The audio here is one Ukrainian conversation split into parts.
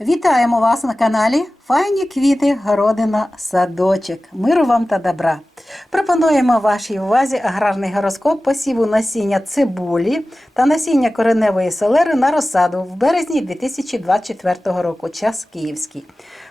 Вітаємо вас на каналі Файні квіти, городина, садочок. Миру вам та добра. Пропонуємо вашій увазі аграрний гороскоп посіву насіння цибулі та насіння кореневої селери на розсаду в березні 2024 року. Час київський.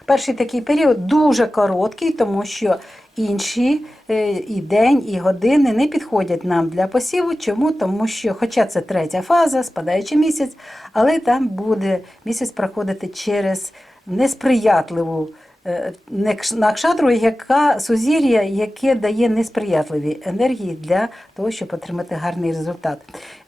Перший такий період дуже короткий, тому що інші е, і день, і години не підходять нам для посіву. Чому? Тому що, хоча це третя фаза, спадаючий місяць, але там буде місяць проходити через несприятливу е, некш- яка сузір'я, яке дає несприятливі енергії для того, щоб отримати гарний результат.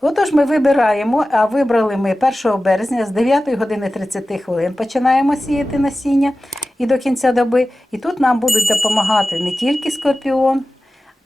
Отож, ми вибираємо, а вибрали ми 1 березня з 9 години 30 хвилин починаємо сіяти насіння і до кінця доби. І тут нам будуть допомагати не тільки скорпіон,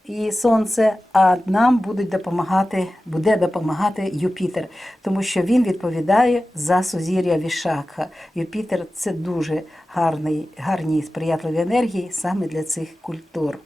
і сонце, а нам будуть допомагати, буде допомагати Юпітер, тому що він відповідає за сузір'я Вішакха. Юпітер це дуже гарний, гарні сприятливі енергії саме для цих культур.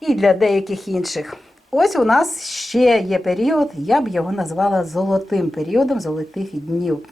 І для деяких інших. Ось у нас ще є період, я б його назвала золотим періодом золотих днів.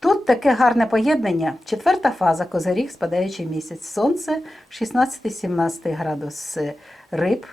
Тут таке гарне поєднання. Четверта фаза козиріг, спадаючий місяць. Сонце 16-17 градус риб.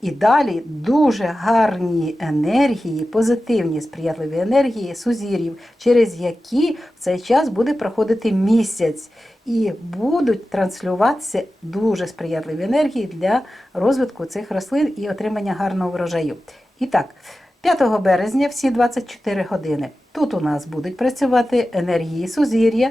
І далі дуже гарні енергії, позитивні сприятливі енергії сузір'їв, через які в цей час буде проходити місяць. І будуть транслюватися дуже сприятливі енергії для розвитку цих рослин і отримання гарного врожаю. І так, 5 березня всі 24 години. Тут у нас будуть працювати енергії сузір'я,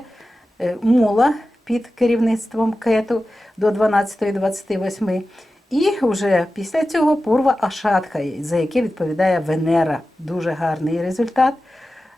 е, мула під керівництвом кету до 12-28. І вже після цього пурва Ашатха, за яке відповідає Венера. Дуже гарний результат.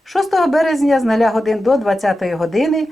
6 березня з 0 годин до 20 години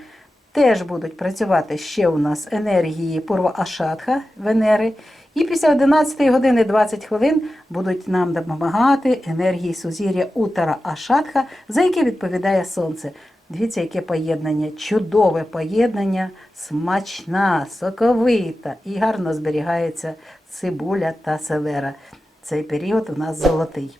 теж будуть працювати ще у нас енергії пурва Ашатха Венери. І після 11 години 20 хвилин будуть нам допомагати енергії сузір'я Утара Ашатха, за яке відповідає Сонце. Дивіться, яке поєднання, чудове поєднання, смачна, соковита і гарно зберігається цибуля та селера. Цей період у нас золотий.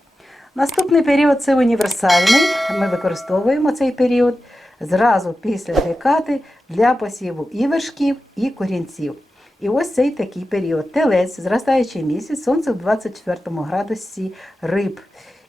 Наступний період це універсальний. Ми використовуємо цей період зразу після гекати для посіву і вершків, і корінців. І ось цей такий період. Телець, зростаючий місяць, сонце в 24 градусі риб.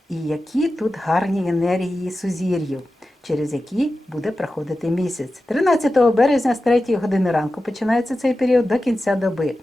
І які тут гарні енергії сузір'їв, через які буде проходити місяць. 13 березня з 3 години ранку починається цей період до кінця доби.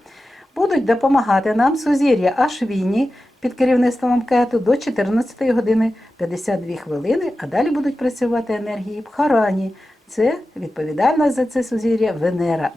Будуть допомагати нам сузір'я Ашвіні під керівництвом кету до 14 години 52 хвилини, а далі будуть працювати енергії Бхарані. Це відповідальна за це сузір'я Венера.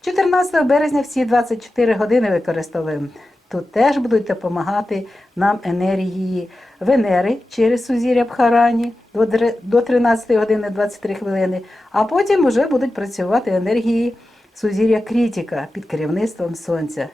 14 березня всі 24 години використовуємо. Тут теж будуть допомагати нам енергії Венери через сузір'я Бхарані до дре- до 13 години 23 хвилини, а потім вже будуть працювати енергії сузір'я Крітіка під керівництвом Сонця.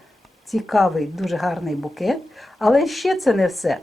Цікавий, дуже гарний букет, але ще це не все.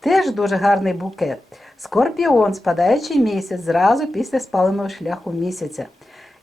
Теж дуже гарний букет. Скорпіон, спадаючий місяць, зразу після спаленого шляху місяця.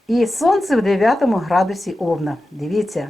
І сонце в 9 градусі Овна. Дивіться,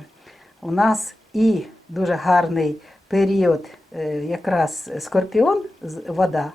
у нас і дуже гарний період, е, якраз скорпіон, вода,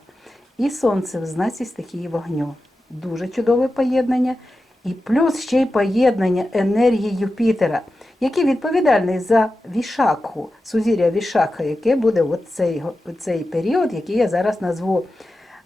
і сонце в знаці стихії вогню. Дуже чудове поєднання. І плюс ще й поєднання енергії Юпітера, який відповідальний за Вішакху, сузір'я Вішакха, яке буде от цей, цей період, який я зараз назву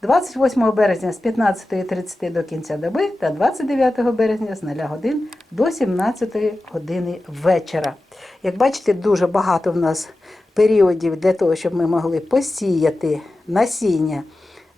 28 березня з 15.30 до кінця доби та 29 березня з 0 годин до 17 години вечора. Як бачите, дуже багато в нас періодів для того, щоб ми могли посіяти насіння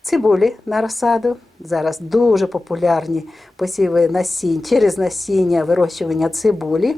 цибулі на розсаду. Зараз дуже популярні посіви насінь через насіння вирощування цибулі.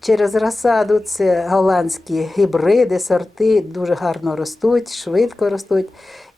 Через розсаду це голландські гібриди, сорти дуже гарно ростуть, швидко ростуть.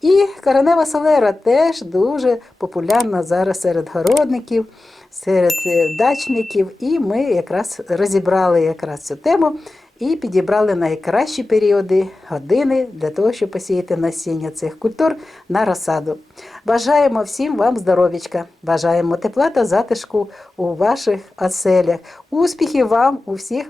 І коренева селера теж дуже популярна зараз серед городників, серед е, дачників. І ми якраз розібрали якраз цю тему і підібрали найкращі періоди години для того, щоб посіяти насіння цих культур на розсаду. Бажаємо всім вам здоров'ячка, бажаємо тепла та затишку у ваших оселях, успіхів вам у всіх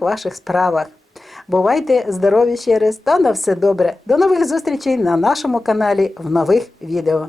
ваших справах. Бувайте здорові ще раз та на все добре. До нових зустрічей на нашому каналі в нових відео.